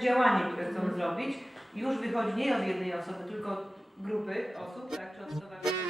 działanie, które chcą zrobić, już wychodzi nie od jednej osoby, tylko od grupy osób, tak, czy od stowarzyszenia.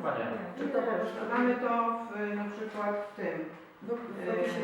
W Mamy to w, na przykład w tym. w w opisie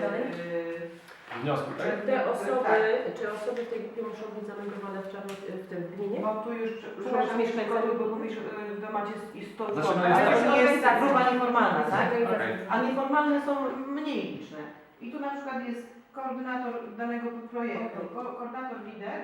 Wniosku, Czy tak? te osoby, Tak. czy osoby w tej grupie muszą być zameldowane w, czarno, w tym gminie? Bo tu już, przepraszam, jeszcze tylko, bo mówisz, yy, w temacie jest to Znaczy, zgodne, no jest ale tak. to jest grupa nieformalna, tak? Okej. A nieformalne są mniej liczne. I tu na przykład jest koordynator danego projektu, ko koordynator lider,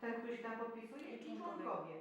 ten, który się tam podpisuje i członkowie.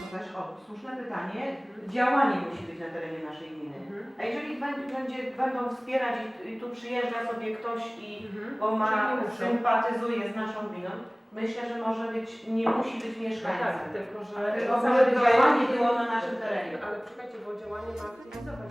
To też, o, słuszne pytanie. Działanie musi na terenie naszej gminy. Mhm. A jeżeli będzie, będą wspierać i, tu przyjeżdża sobie ktoś i Mhm. bo ma, sympatyzuje z naszą gminą, myślę, że może być, nie musi być No mieszkańcem. tak, tylko że Tylko żeby działanie było na naszym terenie. Ale czekajcie, bo działanie ma aktywizować.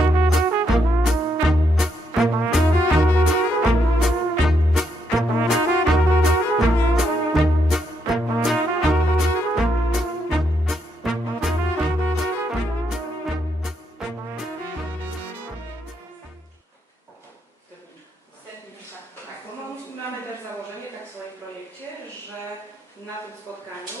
W swoim projekcie, że na tym spotkaniu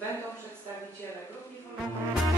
będą przedstawiciele grup informatycznych.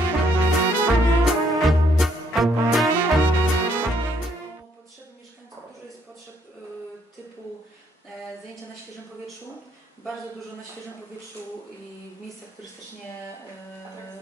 Potrzeby mieszkańców dużo jest potrzeb y, typu e, zajęcia na świeżym powietrzu. Bardzo dużo na świeżym powietrzu i w miejscach turystycznie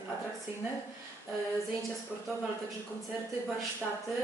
atrakcyjnych. E, zajęcia sportowe, ale także koncerty, warsztaty,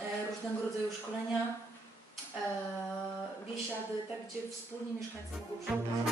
e, różnego rodzaju szkolenia, biesiady, tak gdzie wspólnie mieszkańcy mogą przygotować.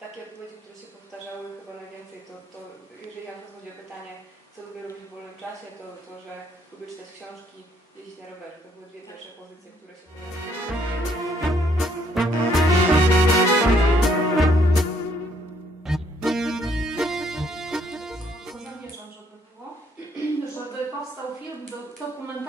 Takie odpowiedzi, które się powtarzały chyba najwięcej, to, to jeżeli ja chodzi o pytanie, co lubię robić w wolnym czasie, to, to że lubię czytać książki, jeździć na rowerze. To były dwie pierwsze pozycje, które się pojawiły.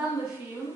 Dokumentalny film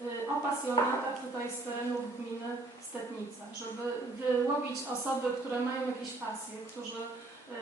y, o pasjonatach tutaj z terenów gminy Stepnica, żeby wyłowić osoby, które mają jakieś pasje, którzy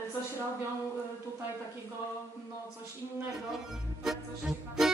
y, coś robią y, tutaj takiego, no coś innego, coś ciekawego.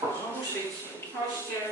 Przykład uszyć pościel,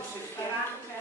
uszyć firankę.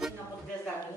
Kino pod gwiazdami.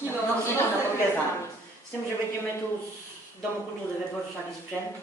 Kino, No, no, kino pod gwiazdami. Z tym, że będziemy tu z Domu Kultury wypożyczali sprzęt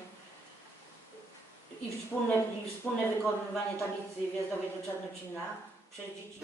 i wspólne, i wspólne wykonywanie tablicy gwiazdowej do Czarnocina przez dzieci.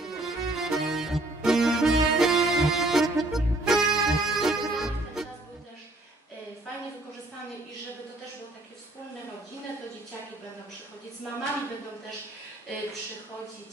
I żeby to też było takie wspólne rodziny, to dzieciaki będą przychodzić z mamami, będą też e, przychodzić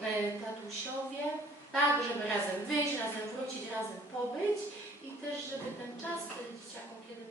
e, tatusiowie, tak, żeby razem wyjść, razem wrócić, razem pobyć i też, żeby ten czas dzieciakom, kiedy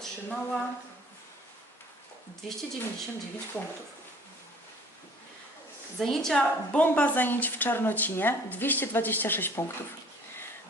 otrzymała 299 punktów. Zajęcia Bomba zajęć w Czarnocinie 226 punktów.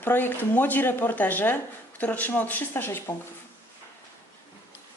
Projekt Młodzi Reporterzy, który otrzymał 306 punktów.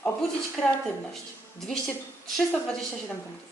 Obudzić kreatywność 200, 327 punktów.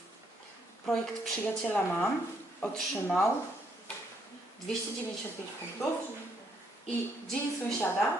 projekt Przyjaciela Mam otrzymał 295 punktów i Dzień Sąsiada,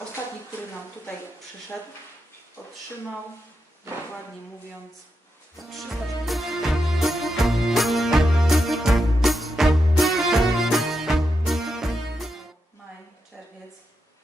ostatni, który nam tutaj przyszedł, otrzymał, dokładnie mówiąc, 300 Maj, czerwiec,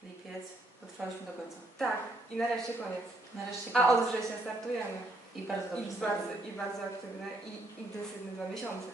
lipiec, potrwałyśmy do końca. Tak, i nareszcie koniec. Nareszcie A koniec. od września startujemy. I bardzo I dobrze. bardzo, I bardzo aktywne i intensywne dwa miesiące.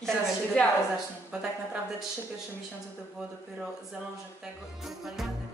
I Teraz się dopiero zacznie, bo tak naprawdę trzy pierwsze miesiące to było dopiero zalążek tego i